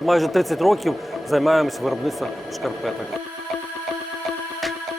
Майже 30 років займаємося виробництвом шкарпеток.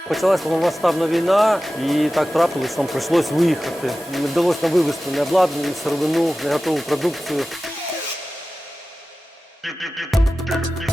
Почалась повномасштабна війна, і так трапилось, нам прийшлось виїхати. Не вдалося вивезти не обладнання, сировину, не готову продукцію.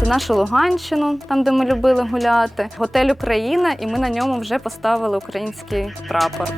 Це нашу Луганщину, там де ми любили гуляти. Готель Україна, і ми на ньому вже поставили український прапор.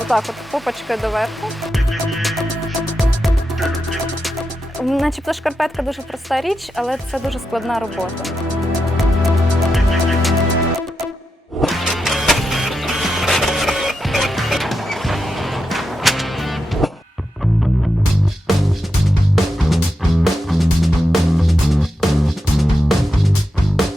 Отак, от попочкою доверху. Начебто шкарпетка дуже проста річ, але це дуже складна робота.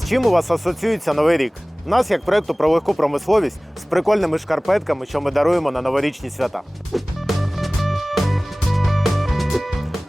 З чим у вас асоціюється новий рік? У нас як проєкту про легку промисловість з прикольними шкарпетками, що ми даруємо на новорічні свята.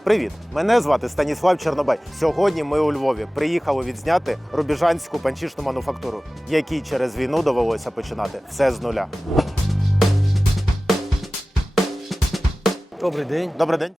Привіт! Мене звати Станіслав Чорнобай. Сьогодні ми у Львові приїхали відзняти рубіжанську панчішну мануфактуру, якій через війну довелося починати все з нуля. Добрий день. Добрий день.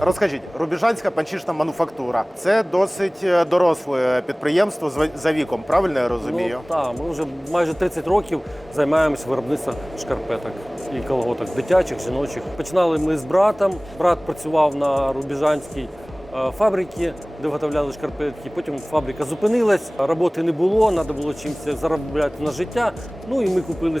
Розкажіть, Рубіжанська панчішна мануфактура це досить е, доросле підприємство за віком, правильно я розумію? Ну, так, ми вже майже 30 років займаємося виробництвом шкарпеток і колготок, дитячих, жіночих. Починали ми з братом. Брат працював на Рубіжанській е, фабриці, де виготовляли шкарпетки. Потім фабрика зупинилась, роботи не було, треба було чимось заробляти на життя. Ну і ми купили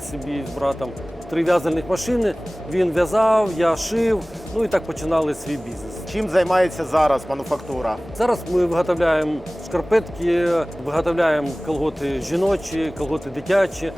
собі з братом три в'язальних машини. Він в'язав, я шив. Ну і так починали свій бізнес. Чим займається зараз мануфактура? Зараз ми виготовляємо шкарпетки, виготовляємо колготи жіночі, колготи дитячі,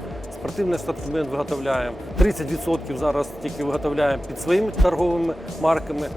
спортивний асортимент виготовляємо. 30% зараз тільки виготовляємо під своїми торговими марками,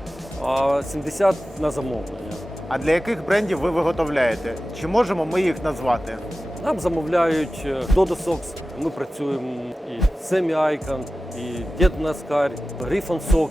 а 70% на замовлення. А для яких брендів ви виготовляєте? Чи можемо ми їх назвати? Нам замовляють е, Dodo Sox, ми працюємо і Semi Icon, і Дед Наскарь, Griffon Sox.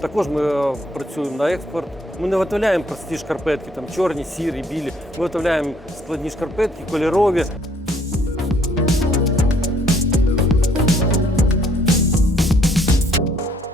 Також ми е, працюємо на експорт. Ми не виготовляємо прості шкарпетки, там чорні, сірі, білі. Ми виготовляємо складні шкарпетки, кольорові.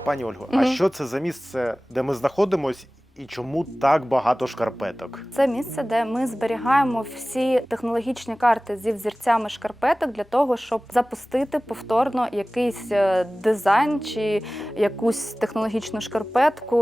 Пані Ольго, а що це за місце, де ми знаходимось, і чому так багато шкарпеток? Це місце, де ми зберігаємо всі технологічні карти зі взірцями шкарпеток для того, щоб запустити повторно якийсь е, дизайн чи якусь технологічну шкарпетку,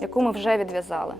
яку ми вже відв'язали.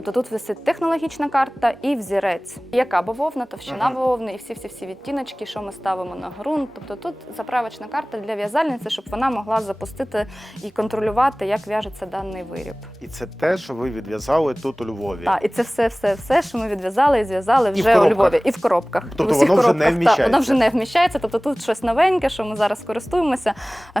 Тобто тут висить технологічна карта і взірець. Яка бавовна, товщина Ага. бавовни і всі всі всі відтіночки, що ми ставимо на ґрунт. Тобто тут заправочна карта для в'язальниці, щоб вона могла запустити і контролювати, як в'яжеться даний виріб. І це те, що ви відв'язали тут у Львові. Так, і це все, все, все, що ми відв'язали і зв'язали І вже у. Львові, і в коробках. Тобто воно вже не коробках, так, воно вже не вміщається. Тобто тут щось новеньке, що ми зараз користуємося. А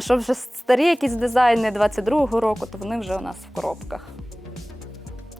що вже старі якісь дизайни 22-го року, то вони вже у нас в коробках.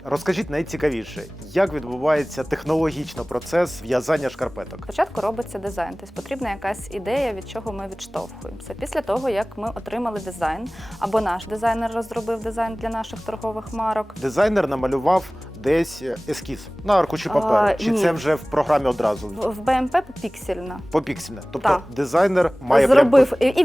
Розкажіть найцікавіше, як відбувається технологічно процес в'язання шкарпеток? Спочатку робиться дизайн, тобто потрібна якась ідея, від чого ми відштовхуємося. Після того, як ми отримали дизайн, або наш дизайнер розробив дизайн для наших торгових марок. Дизайнер намалював десь ескіз на аркуші А, паперу. Чи ні. це вже в програмі одразу? В в БМП піксельна. Попіксельне. Тобто Так. дизайнер має прям зробив і, і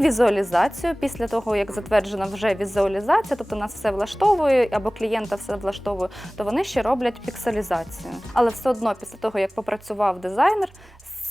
візуалізацію після того, як затверджена вже візуалізація, тобто нас все влаштовує або клієнта все влаштовує, то вони ще роблять пікселізацію. Але все одно, після того як попрацював дизайнер.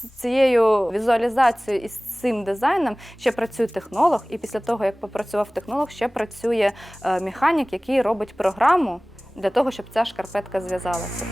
З цією візуалізацією і з цим дизайном ще працює технолог, і після того, як попрацював технолог, ще працює е, механік, який робить програму для того, щоб ця шкарпетка зв'язалася.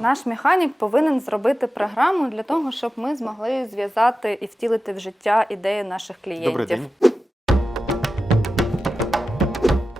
Наш механік повинен зробити програму для того, щоб ми змогли зв'язати і втілити в життя ідеї наших клієнтів. Добрий день.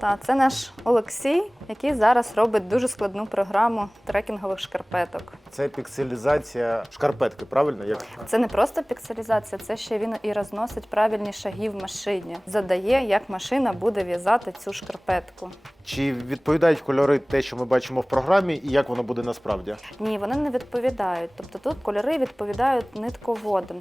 Та це наш Олексій, який зараз робить дуже складну програму трекінгових шкарпеток. Це пікселізація шкарпетки, правильно? Як Це не просто пікселізація, це ще він і розносить правильні шаги в машині, задає, як машина буде в'язати цю шкарпетку. чи відповідають кольори те, що ми бачимо в програмі, і як воно буде насправді? Ні, вони не відповідають. Тобто тут кольори відповідають нитководам.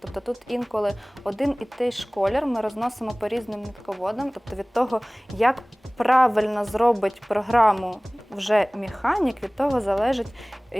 Тобто тут інколи один і той ж колір ми розносимо по різним нитководам. Тобто від того, як правильно зробить програму вже механік, від того залежить,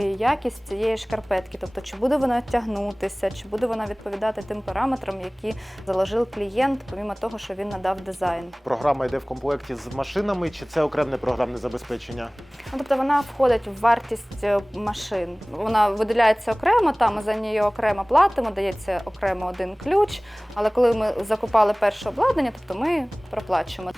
якість цієї шкарпетки, тобто чи буде вона тягнутися, чи буде вона відповідати тим параметрам, які заложив клієнт, помімо того, що він надав дизайн. Програма йде в комплекті з машинами, чи це окреме програмне забезпечення? Ну, тобто вона входить в вартість е, машин. Вона виділяється окремо, там за неї окремо платимо, дається окремо один ключ. Але коли ми закупали перше обладнання, тобто ми проплачуємо.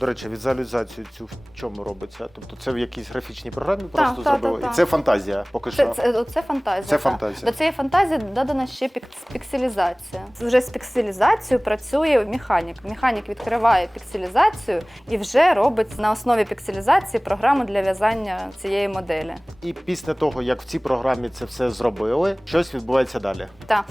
До речі, візуалізацію цю в чому робиться? Тобто це в якійсь графічній програмі просто так, зробили? так, І це фантазія поки що. Це, це фантазія. Це так. фантазія. До цієї фантазії додана ще пікселізація. Вже з пікселізацією працює механік. Механік відкриває пікселізацію і вже робить на основі пікселізації програму для в'язання цієї моделі. І після того, як в цій програмі це все зробили, щось відбувається далі. Та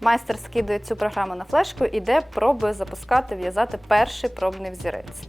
майстер скидує цю програму на флешку і де пробує запускати, в'язати перший пробний взірець.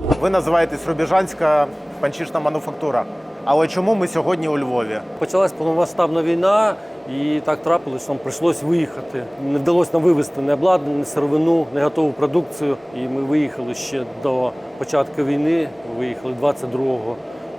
Ви називаєтесь Рубіжанська панчішна мануфактура. Але чому ми сьогодні у Львові? Почалась повномасштабна війна, і так трапилось, що нам прийшлось виїхати. Не вдалося нам вивезти не обладнання, не сировину, не готову продукцію. І ми виїхали ще до початку війни. Виїхали 22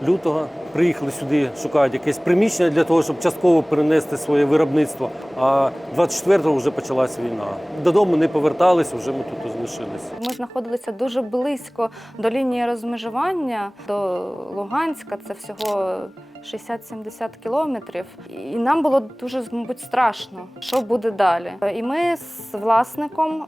лютого. Приїхали сюди, шукають якесь приміщення для того, щоб частково перенести своє виробництво. А 24-го вже почалась війна. Додому не повертались, вже ми тут залишились. Ми знаходилися дуже близько до лінії розмежування до Луганська. Це всього 60-70 кілометрів. І нам було дуже, мабуть, страшно, що буде далі. І ми з власником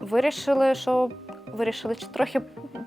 вирішили, що вирішили чи трохи.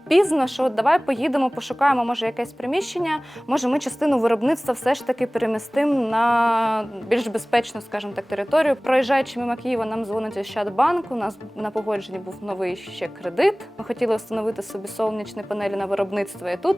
Пізно, що давай поїдемо, пошукаємо, може, якесь приміщення. Може, ми частину виробництва все ж таки перемістимо на більш безпечну, скажімо так, територію. Проїжджаючи мимо Києва, нам дзвонить Ощадбанк. У нас на погодженні був новий ще кредит. Ми хотіли встановити собі сонячні панелі на виробництво. І тут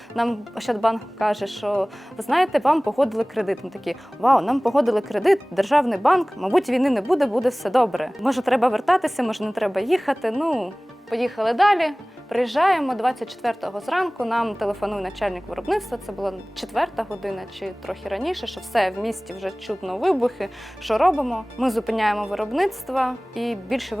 нам Ощадбанк каже, що ви знаєте, вам погодили кредит. Ми такі вау, нам погодили кредит, державний банк. Мабуть, війни не буде, буде все добре. Може, треба вертатися, може, не треба їхати. Ну, поїхали далі. Приїжджаємо 24-го зранку. Нам телефонує начальник виробництва. Це була четверта година чи трохи раніше. Що все в місті вже чутно вибухи. Що робимо? Ми зупиняємо виробництво і більше в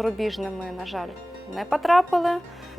рубіжне ми, на жаль, не потрапили.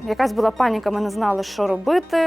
Якась була паніка, ми не знали, що робити.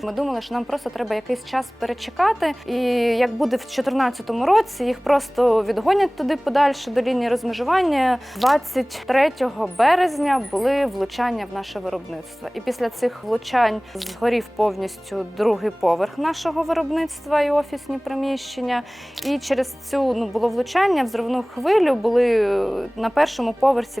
Ми думали, що нам просто треба якийсь час перечекати. І як буде в 2014 році, їх просто відгонять туди подальше до лінії розмежування. 23 березня були влучання в наше виробництво. І після цих влучань згорів повністю другий поверх нашого виробництва і офісні приміщення. І через цю ну було влучання, взривну хвилю були е, на першому поверсі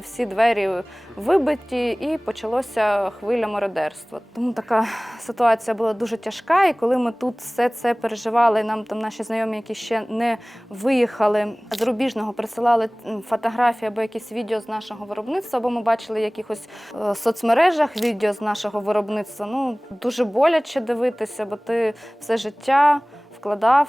всі двері вибиті, і почалося хвиля мародерства. Тому така ситуація була дуже тяжка. І коли ми тут все це переживали, нам там наші знайомі, які ще не виїхали з рубіжного, присилали фотографії або якісь відео з нашого виробництва, або ми бачили в якихось е, соцмережах відео з нашого виробництва. Ну дуже боляче дивитися, бо ти все життя. Вкладав.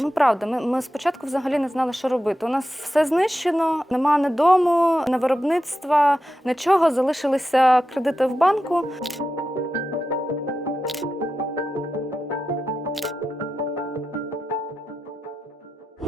Ну правда, ми, ми спочатку взагалі не знали, що робити. У нас все знищено, нема ні дому, ні виробництва, нічого. Залишилися кредити в банку.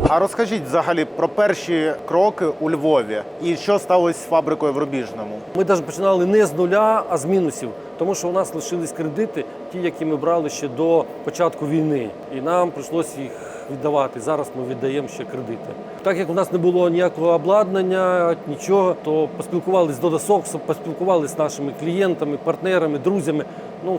А розкажіть взагалі про перші кроки у Львові і що сталося з фабрикою в Рубіжному. Ми навіть починали не з нуля, а з мінусів, тому що у нас лишились кредити, ті, які ми брали ще до початку війни, і нам прийшлося їх віддавати. Зараз ми віддаємо ще кредити. Так як у нас не було ніякого обладнання, нічого, то поспілкувалися з Додасоксом, поспілкувалися з нашими клієнтами, партнерами, друзями. Ну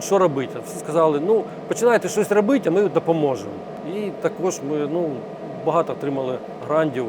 що робити? Всі сказали, ну починайте щось робити, а ми допоможемо. І також ми ну багато отримали грантів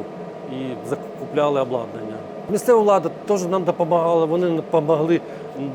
і закупляли обладнання. Місцева влада теж нам допомагала. Вони допомогли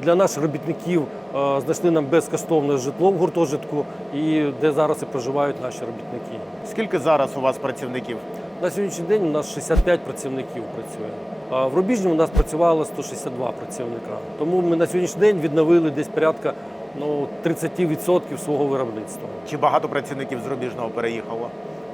для наших робітників, е, знайшли нам безкоштовне житло в гуртожитку, і де зараз і проживають наші робітники. Скільки зараз у вас працівників? На сьогоднішній день у нас 65 працівників працює. В Рубіжні у нас працювало 162 працівника. Тому ми на сьогоднішній день відновили десь порядка ну, 30% свого виробництва. Чи багато працівників з Рубіжного переїхало?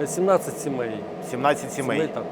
17 сімей. 17 сімей. так,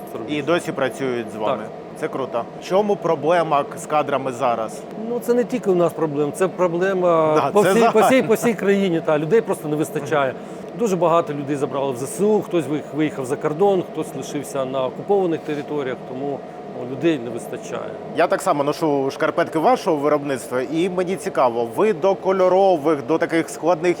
з І досі працюють з вами. Так. Це круто. В чому проблема з кадрами зараз? Ну це не тільки у нас проблема, це проблема Да, по, це всій, загально. по, всій, по всій країні. Та людей просто не вистачає. Дуже багато людей забрали в ЗСУ, хтось ви- виїхав за кордон, хтось лишився на окупованих територіях. Тому Ну, людей не вистачає. Я так само ношу шкарпетки вашого виробництва, і мені цікаво, ви до кольорових, до таких складних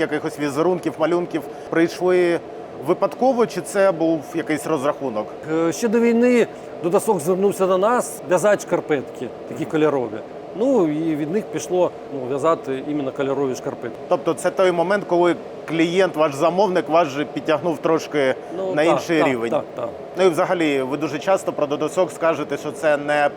якихось візерунків, малюнків прийшли випадково, чи це був якийсь розрахунок? Ще до війни додасок звернувся до нас в'язати шкарпетки, такі кольорові. Ну і від них пішло ну, в'язати іменно кольорові шкарпетки. Тобто, це той момент, коли клієнт, ваш замовник, вас же підтягнув трошки Ну, на так, інший так, рівень. Так, так. Ну і взагалі, ви дуже часто про додосок скажете, що це не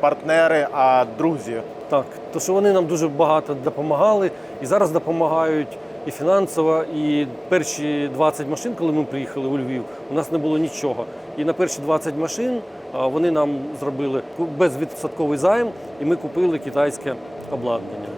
партнери, а друзі. Так, то що вони нам дуже багато допомагали і зараз допомагають і фінансово, і перші 20 машин, коли ми приїхали у Львів, у нас не було нічого. І на перші 20 машин вони нам зробили безвідсотковий займ, і ми купили китайське обладнання.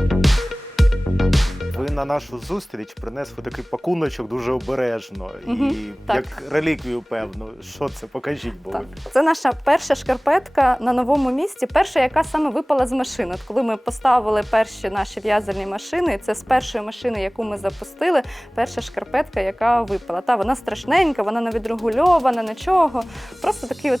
На нашу зустріч принесли такий пакуночок дуже обережно Мгм, і так. як реліквію, певно. Що це? Покажіть, бо Так. Це наша перша шкарпетка на новому місці, перша, яка саме випала з машини. От коли ми поставили перші наші в'язальні машини, це з першої машини, яку ми запустили, перша шкарпетка, яка випала. Та вона страшненька, вона не відрегульована, нічого. Просто такий от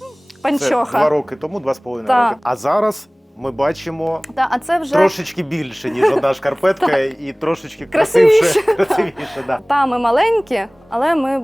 ну, Це панчоха. два роки тому, два з половиною Так. роки. А зараз ми бачимо Та, а це вже трошечки більше, ніж одна шкарпетка, і трошечки Красивіше. красивіше. красивіше да. Та ми маленькі, але ми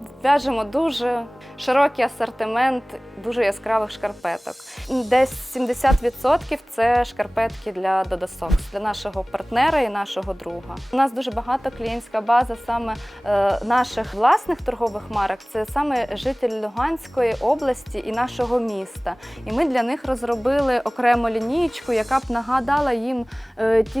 в'яжемо дуже широкий асортимент дуже яскравих шкарпеток. Десь 70% це шкарпетки для Dodosocks, для нашого партнера і нашого друга. У нас дуже багато клієнтська база саме е, наших власних торгових марок. Це саме жителі Луганської області і нашого міста. І ми для них розробили окрему лінійку, яка б нагадала їм е, ті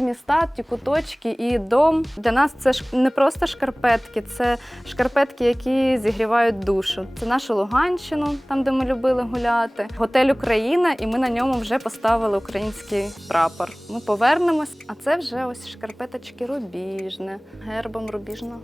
міста, ті куточки і дом. Для нас це не просто шкарпетки, це шкарпетки, які зігрівають душу. Це нашу Луганщину, там де ми любили гуляти. Готель Україна, і ми на ньому вже поставили український прапор. Ми повернемось, а це вже ось шкарпеточки рубіжне, гербом рубіжного.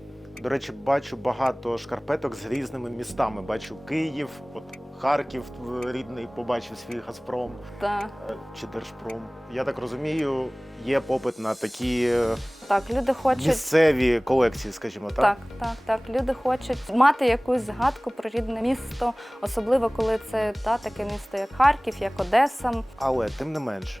До речі, бачу багато шкарпеток з різними містами. Бачу Київ, от Харків рідний побачив свій Газпром Та е, чи Держпром. Я так розумію, є попит на такі е, так, люди хочуть. місцеві колекції, скажімо так. Так, так, так. Люди хочуть мати якусь згадку про рідне місто, особливо коли це та таке місто, як Харків, як Одеса. Але тим не менш,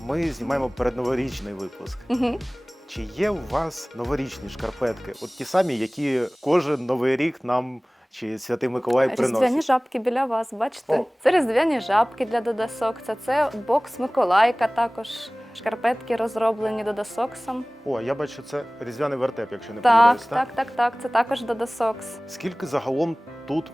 ми знімаємо передноворічний випуск. Угу. Чи є у вас новорічні шкарпетки? От ті самі, які кожен новий рік нам чи Святий Миколай Різдвяні жабки біля вас, бачите? О. Це різдвяні жабки для додасокса, це бокс Миколайка також. Шкарпетки розроблені додасоксом. О, я бачу, це різдвяний вертеп, якщо не Так, помиляюсь. так, так, так. Це також додасокс. Скільки загалом тут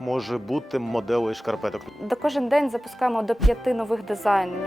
може бути моделей шкарпеток? До кожен день запускаємо до п'яти нових дизайнів.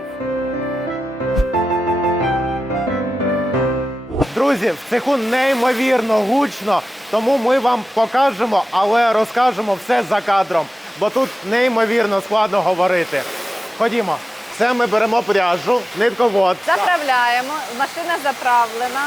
Друзі, в цеху неймовірно гучно, тому ми вам покажемо, але розкажемо все за кадром, бо тут неймовірно складно говорити. Ходімо. Це ми беремо пряжу, нитковод. Заправляємо, машина заправлена,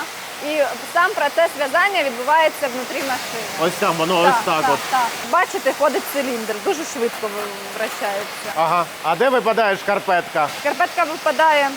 і сам процес в'язання відбувається внутрі машини. Ось там воно ось так. от. так. Бачите, ходить циліндр, дуже швидко вращається. Ага. А де випадає шкарпетка? Шкарпетка випадає.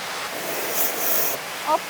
Оп,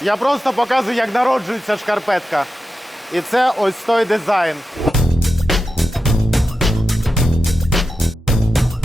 Я просто показую, як народжується шкарпетка. І це ось той дизайн.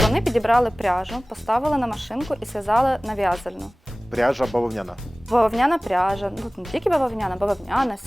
Вони підібрали пряжу, поставили на машинку і зв'язали на в'язальну. Пряжа бавовняна. Бавовняна пряжа, ну не тільки бавовняна, бавовняна,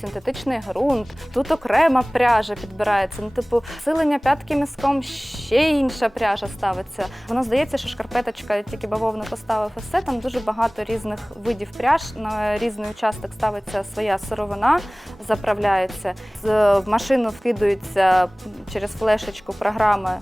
синтетичний ґрунт. Тут окрема пряжа підбирається. Ну, типу, силення п'ятки міском ще інша пряжа ставиться. Воно здається, що шкарпеточка тільки бавовну поставив і все. Там дуже багато різних видів пряж. На різний участок ставиться своя сировина, заправляється. В машину вкидується через флешечку програма,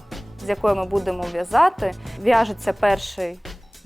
з якою ми будемо в'язати. В'яжеться перший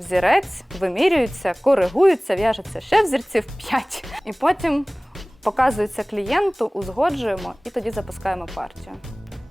взірець, вимірюється, коригується, в'яжеться ще взірців 5. І потім показується клієнту, узгоджуємо і тоді запускаємо партію.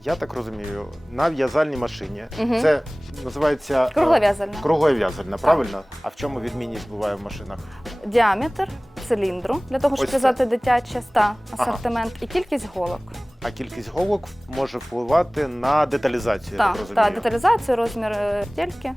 Я так розумію, на в'язальній машині. Мгм. Це називається е, Круглов'язальна. Круглов'язальна, правильно? А в чому відмінність буває в машинах? Діаметр циліндру для того, щоб Ось це. в'язати дитячі ста асортимент і кількість голок. А кількість голок може впливати на деталізацію, я Так, так розумію. та деталізацію, розмір е, тільки.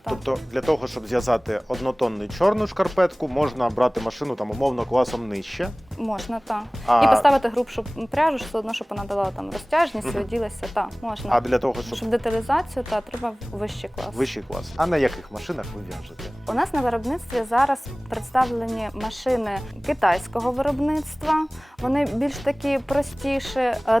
Тобто для того, щоб зв'язати однотонну чорну шкарпетку, можна брати машину там умовно класом нижче. Можна, так. А- І поставити грубшу пряжу, все одно, щоб вона дала там розтяжність, Мгм. оділася, так, можна. А для того, щоб Щоб деталізацію, та треба вищий клас. вищий клас. А на яких машинах ви в'яжете? У нас на виробництві зараз представлені машини китайського виробництва. Вони більш такі простіші. Е,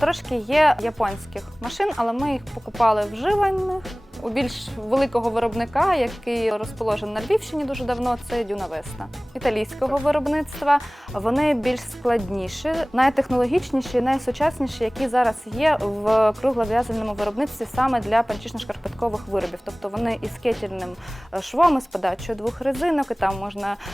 Трошки є японських машин, але ми їх покупали вживаних. У більш великого виробника, який розположений на Львівщині дуже давно, це Дюна Веста. Італійського виробництва вони більш складніші, найтехнологічніші, найсучасніші, які зараз є в круглов'язальному виробництві саме для панчішно-шкарпеткових виробів. Тобто вони із кетельним е, швом, із подачею двох резинок, і там можна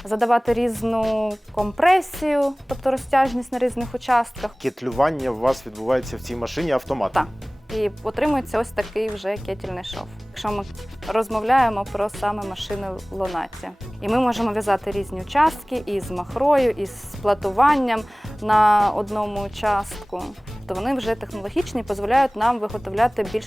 задавати різну компресію, тобто розтяжність на різних участках. Кетлювання у вас відбувається в цій машині автоматом. Так. І отримується ось такий вже кетельний шов. Якщо ми розмовляємо про саме машини Лонаті. І ми можемо в'язати різні участки із махрою, із сплатуванням на одному участку. То вони вже технологічні і дозволяють нам виготовляти більш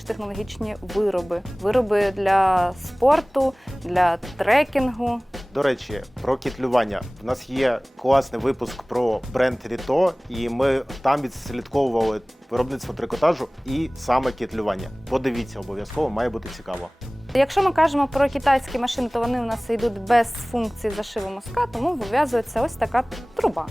технологічні вироби. Вироби для спорту, для трекінгу. До речі, про кетлювання. У нас є класний випуск про бренд Ріто, і ми там відслідковували виробництво трикотажу і саме кетлювання. Подивіться обов'язково, має бути цікаво. Якщо ми кажемо про китайські машини, то вони у нас йдуть без функції зашиву мазка, тому вив'язується ось така труба,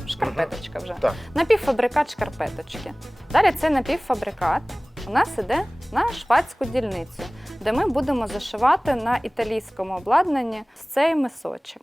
шкарпеточка вже. Так. Напівфабрикат шкарпеточки. Далі цей напівфабрикат у нас іде на швадську дільницю, де ми будемо зашивати на італійському обладнанні цей мисочок.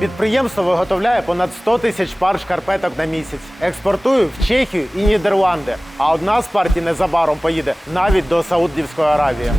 Підприємство виготовляє понад 100 тисяч пар шкарпеток на місяць. Експортує в Чехію і Нідерланди. А одна з партій незабаром поїде навіть до Саудівської Аравії.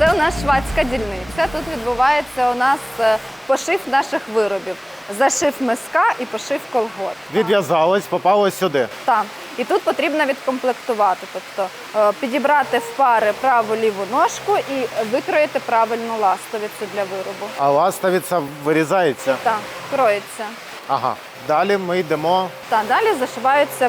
Це у нас швадська дільниця. Тут відбувається у нас е, пошив наших виробів. Зашив миска і пошив колгот. Відв'язалось, попалось сюди. Так. І тут потрібно відкомплектувати, тобто е, підібрати в пари праву ліву ножку і викроїти правильну ластовицю для виробу. А ластовиця вирізається. Так, кроїться. Ага. Далі ми йдемо. Та далі зашиваються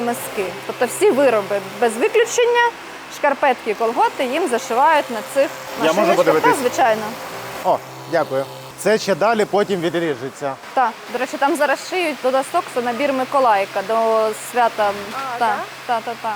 миски. Тобто всі вироби без виключення, шкарпетки і колготи їм зашивають на цих Я можу машиночках. подивитись? Так, звичайно. О, дякую. Це ще далі, потім відріжеться. Так, до речі, там зараз шиють до Дастокса набір Миколайка до свята. А, та, так? та, та, та.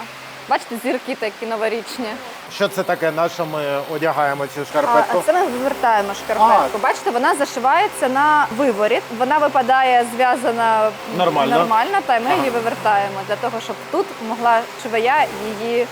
Бачите, зірки такі новорічні. Що це таке, на що ми одягаємо цю А, шкарпетку? а це ми вивертаємо шкарпетку. Бачите, вона зашивається на виворіт. Вона випадає зв'язана Нормально. нормально, та й ми її вивертаємо для того, щоб тут могла швея її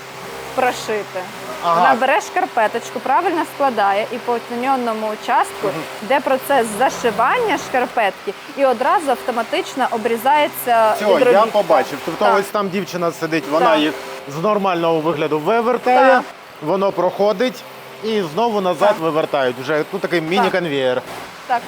прошити. Ага. Вона бере шкарпеточку, правильно складає, і по тоньонному участку йде процес зашивання шкарпетки, і одразу автоматично обрізається Все, я побачив. Тобто Так. ось там дівчина сидить, вона Так. їх з нормального вигляду вивертає, Так. воно проходить і знову назад Так. вивертають. Вже тут такий міні-конвеєр. Так.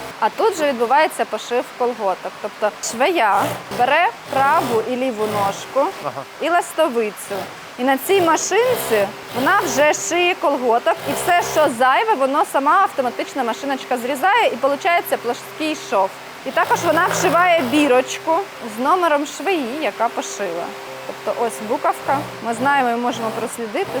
А тут же відбувається пошив колготок. Тобто швея бере праву і ліву ножку Ага. і ластовицю. І на цій машинці вона вже шиє колготок, і все, що зайве, воно сама автоматична машиночка зрізає і виходить плоский шов. І також вона вшиває бірочку з номером швеї, яка пошила. Тобто ось буковка. Ми знаємо і можемо прослідити,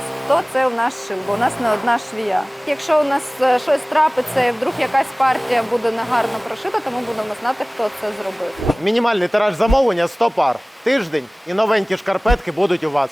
хто це у нас шив, бо у нас не одна швія. Якщо у нас е, щось трапиться і вдруг якась партія буде негарно прошита, то ми будемо знати, хто це зробив. Мінімальний тираж замовлення 100 пар. Тиждень і новенькі шкарпетки будуть у вас.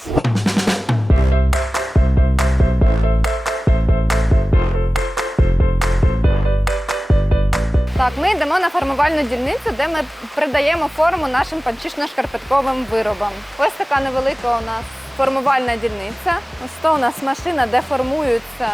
Так, ми йдемо на формувальну дільницю, де ми придаємо форму нашим панчішно-шкарпетковим виробам. Ось така невелика у нас формувальна дільниця. Ось то у нас машина, де формуються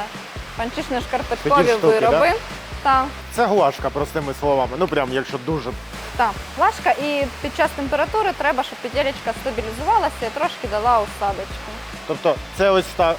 панчішно-шкарпеткові штуки, вироби. Так, Це глажка, простими словами. Ну прям, якщо дуже. так, лашка. І під час температури треба, щоб петелечка стабілізувалася і трошки дала усадочку. Тобто, це ось так.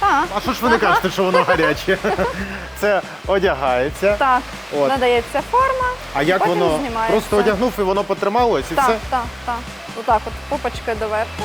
Так, А що ж ви не кажете, що воно гаряче? Це одягається. так, От. надається форма. А як потім воно знімається. просто одягнув і воно потрималось і Так, все? так, так. Отак от пупочкою доверху.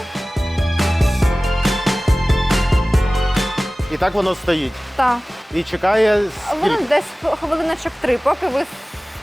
І так воно стоїть. Так. І чекає Воно скільки? десь хвилиночок три, поки ви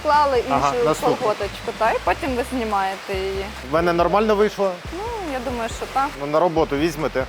склали іншу наступне. колготочку, та, і потім ви знімаєте її. В мене нормально вийшло. Ну, думаю, що так. Ну, на роботу візьмете.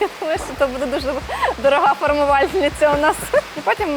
Я думаю, що це буде дуже дорога формувальниця у нас. І потім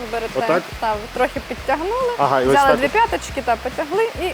ви берете Отак? та, трохи підтягнули, Ага, і ось взяли так. дві п'яточки та потягли і,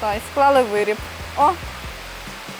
та, і склали виріб. О,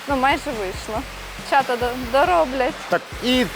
ну майже вийшло. Чата до- дороблять. Так, і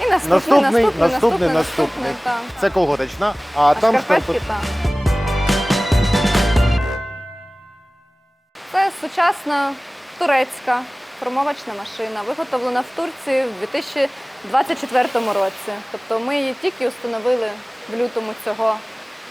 І наступний, Наступний, наступний, наступний, наступний, наступний. так. це колготочна, а, А там шкарпетки шкарпет- так. Це сучасна турецька формовочна машина, виготовлена в Турції в 2024 році. Тобто ми її тільки установили в лютому цього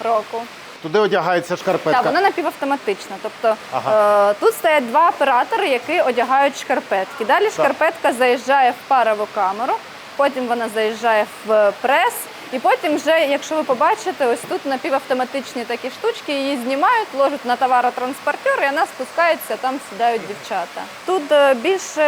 року. туди одягається шкарпетка. Так, вона напівавтоматична. Тобто Ага. е, тут стоять два оператори, які одягають шкарпетки. Далі шкарпетка заїжджає в парову камеру, потім вона заїжджає в прес. І потім, вже, якщо ви побачите, ось тут напівавтоматичні такі штучки, її знімають, ложать на товаротранспортер, і вона спускається, там сідають дівчата. Тут е, більше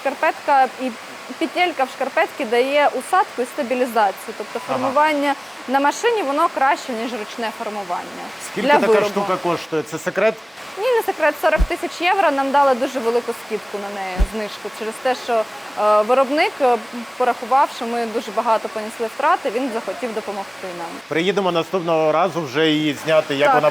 шкарпетка і петелька в шкарпетці дає усадку і стабілізацію. Тобто Ага. формування на машині воно краще, ніж ручне формування. Скільки для така виробу. штука коштує? Це секрет? Ні, не секрет, 40 тисяч євро нам дали дуже велику скидку на неї, знижку. Через те, що е, виробник е, порахував, що ми дуже багато понесли втрати, він захотів допомогти нам. Приїдемо наступного разу вже її зняти, як Так. вона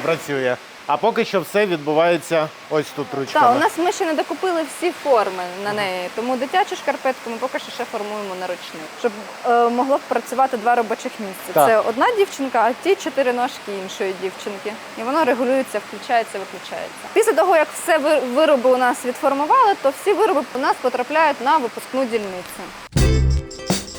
працює. А поки що все відбувається ось тут ручками. Так, у нас ми ще не докупили всі форми на неї, тому дитячу шкарпетку ми поки що ще формуємо на ручник, щоб е, могло б працювати два робочих місця. Так. Це одна дівчинка, а ті чотири ножки іншої дівчинки. І воно регулюється, включається, виключається. Після того, як все вироби у нас відформували, то всі вироби у нас потрапляють на випускну дільницю.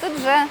Тут вже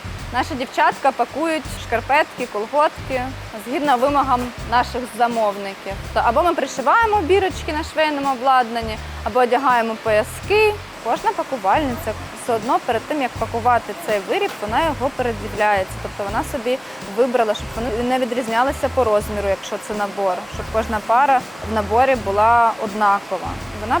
наші дівчатка пакують шкарпетки, колготки згідно вимогам наших замовників. То або ми пришиваємо бірочки на швейному обладнанні, або одягаємо пояски. Кожна пакувальниця все одно перед тим як пакувати цей виріб, вона його передивляється. Тобто вона собі вибрала, щоб вони не відрізнялися по розміру, якщо це набор, щоб кожна пара в наборі була однакова. Вона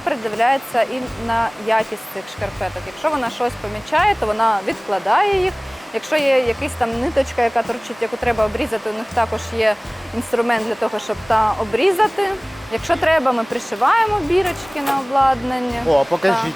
передивляється і на якість цих шкарпеток. Якщо вона щось помічає, то вона відкладає їх. Якщо є якась там ниточка, яка торчить, яку треба обрізати, у них також є інструмент для того, щоб та обрізати. Якщо треба, ми пришиваємо бірочки на обладнання. О, покажіть.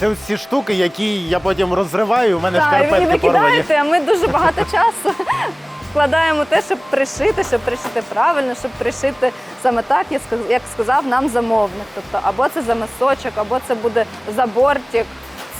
Це ці штуки, які я потім розриваю, у мене Так, і шкарпетки ви порвані. кидаєте, а ми дуже багато часу вкладаємо те, щоб пришити, щоб пришити правильно, щоб пришити саме так, як сказ- як сказав нам замовник. Тобто або це за мисочок, або це буде за бортик.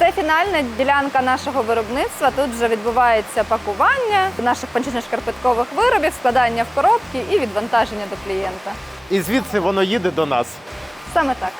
Це фінальна ділянка нашого виробництва. Тут вже відбувається пакування наших панчично-шкарпеткових виробів, складання в коробки і відвантаження до клієнта. І звідси воно їде до нас. Саме так.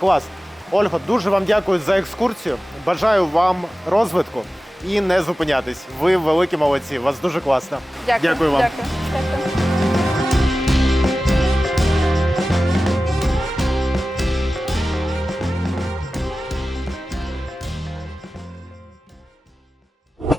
Клас. Ольго, дуже вам дякую за екскурсію. Бажаю вам розвитку і не зупинятись. Ви великі молодці. Вас дуже класно. Дякую. Дякую вам. Дякую. Дякую.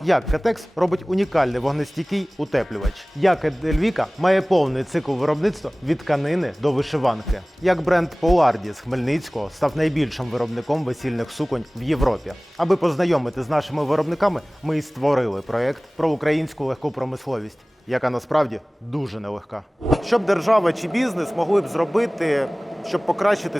Як Катекс робить унікальний вогнестійкий утеплювач? Як Едельвіка має повний цикл виробництва від тканини до вишиванки? Як бренд Polardi з Хмельницького став найбільшим виробником весільних суконь в Європі? Аби познайомити з нашими виробниками, ми і створили проект про українську легку промисловість, яка насправді дуже нелегка. Що б держава чи бізнес могли б зробити, щоб покращити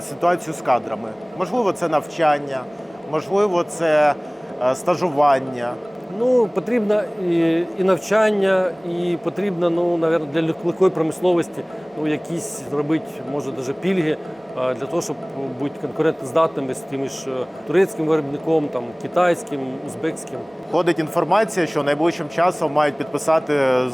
ситуацію з кадрами? Можливо, це навчання, можливо, це е, стажування. Ну, потрібно і, і навчання, і потрібно, ну, навірно, для легкої промисловості ну, якісь зробити, може, навіть пільги для того, щоб бути конкурентоздатними з тим ж е, турецьким виробником, там, китайським, узбекським. Ходить інформація, що найближчим часом мають підписати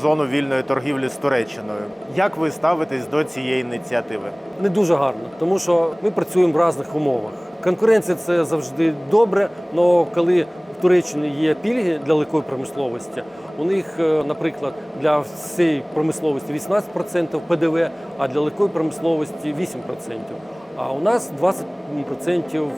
зону вільної торгівлі з Туреччиною. Як ви ставитесь до цієї ініціативи? Не дуже гарно, тому що ми працюємо в різних умовах. Конкуренція це завжди добре, але коли в Туреччині є пільги для легкої промисловості, у них, е, наприклад, для всієї промисловості 18% ПДВ, а для легкої промисловості 8%. А у нас 20%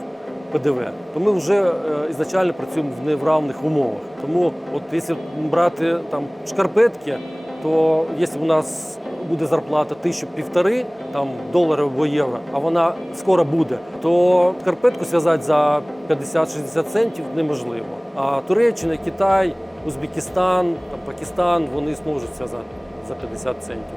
ПДВ. То ми вже е, ізначально працюємо в неравних умовах. Тому, от якщо шкарпетки, там шкарпетки, то якщо у нас буде зарплата тисячу півтори там доларів або євро, а вона скоро буде, то шкарпетку зв'язати за 50-60 центів неможливо. А Туреччина, Китай, Узбекистан, Пакистан вони зможуть зв'язати за 50 центів.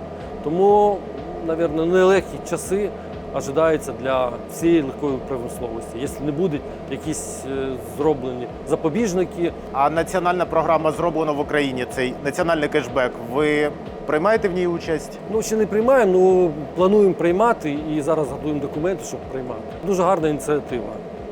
Тому, мабуть, нелегкі часи. ожидається для всієї легкої промисловості. Якщо не будуть якісь е, зроблені запобіжники, А національна програма зроблена в Україні. Цей національний кешбек. Ви приймаєте в ній участь? ну ще не приймаємо, але плануємо приймати і зараз готуємо документи, щоб приймати. Дуже гарна ініціатива.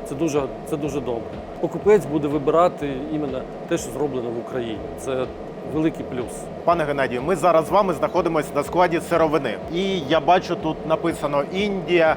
Це дуже, це дуже добре. Покупець буде вибирати іменно те, що зроблено в Україні. Це великий плюс. Пане Геннадію, ми зараз з вами знаходимося на складі сировини. І я бачу тут написано Індія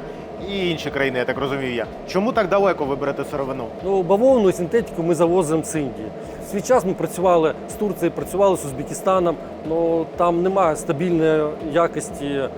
і інші країни, я так розумію. Я. Чому так далеко ви берете сировину? Ну, бавовну синтетику ми завозимо з Індії. Свій час ми працювали з Турцією, працювали з Узбекистаном, але там немає стабільної якості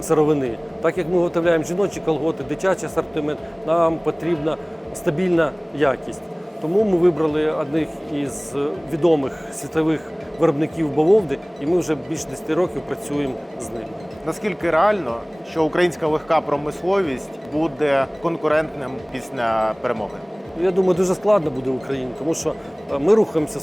сировини. Так як ми виготовляємо жіночі колготи, дитячий асортимент, нам потрібна стабільна якість. Тому ми вибрали одних із відомих світових виробників бавовни, і ми вже більше 10 років працюємо з ними. Наскільки реально, що українська легка промисловість буде конкурентним після перемоги? Я думаю, дуже складно буде в Україні, тому що е, ми рухаємося в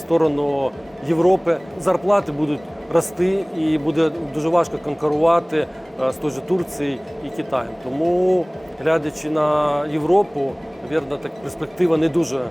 сторону Європи. Зарплати будуть рости, і буде дуже важко конкурувати е, з той же Турцією і Китаєм. Тому, глядячи на Європу, вірно, так перспектива не дуже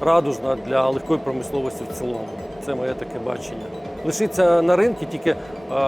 радужна для легкої промисловості в цілому. Це моє таке бачення. Лишиться на ринку тільки е,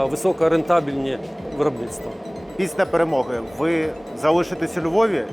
високорентабельні виробництва. Після перемоги ви залишитесь у Львові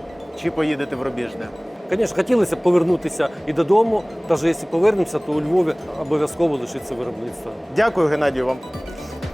чи поїдете в Рубіжне? Звісно, хотілося б повернутися і додому. Навіть якщо повернемося, то у Львові обов'язково лишиться виробництво. Дякую, Геннадію, вам.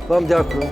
Вам дякую.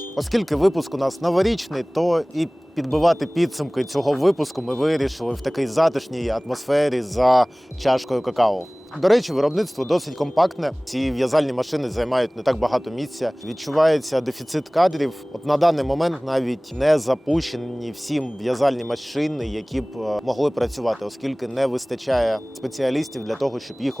Оскільки випуск у нас новорічний, то і підбивати підсумки цього випуску ми вирішили в такій затишній атмосфері за чашкою какао. До речі, виробництво досить компактне. Ці в'язальні машини займають не так багато місця. Відчувається дефіцит кадрів. От на даний момент навіть не запущені всі в'язальні машини, які б е, могли працювати, оскільки не вистачає спеціалістів для того, щоб їх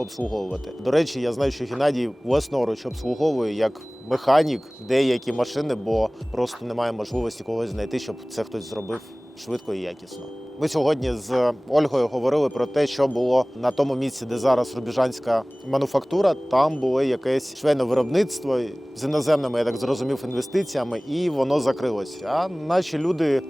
обслуговувати. До речі, я знаю, що Геннадій власноруч обслуговує як механік деякі машини, бо просто немає можливості когось знайти, щоб це хтось зробив швидко і якісно. Ми сьогодні з Ольгою говорили про те, що було на тому місці, де зараз рубіжанська мануфактура. Там було якесь швейне виробництво з іноземними, я так зрозумів, інвестиціями, і воно закрилось. А наші люди,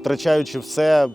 втрачаючи все,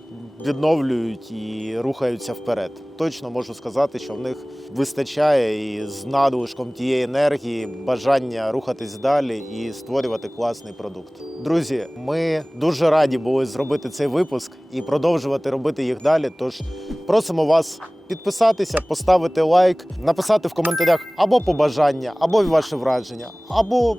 відновлюють і рухаються вперед. Точно можу сказати, що в них вистачає і з надлишком тієї енергії, бажання рухатись далі і створювати класний продукт. Друзі, ми дуже раді були зробити цей випуск і продовжувати робити їх далі. Тож просимо вас підписатися, поставити лайк, написати в коментарях або побажання, або ваші враження, або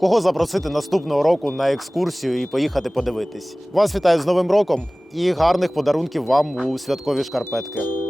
кого запросити наступного року на екскурсію і поїхати подивитись. Вас вітаю з Новим роком і гарних подарунків вам у святкові шкарпетки.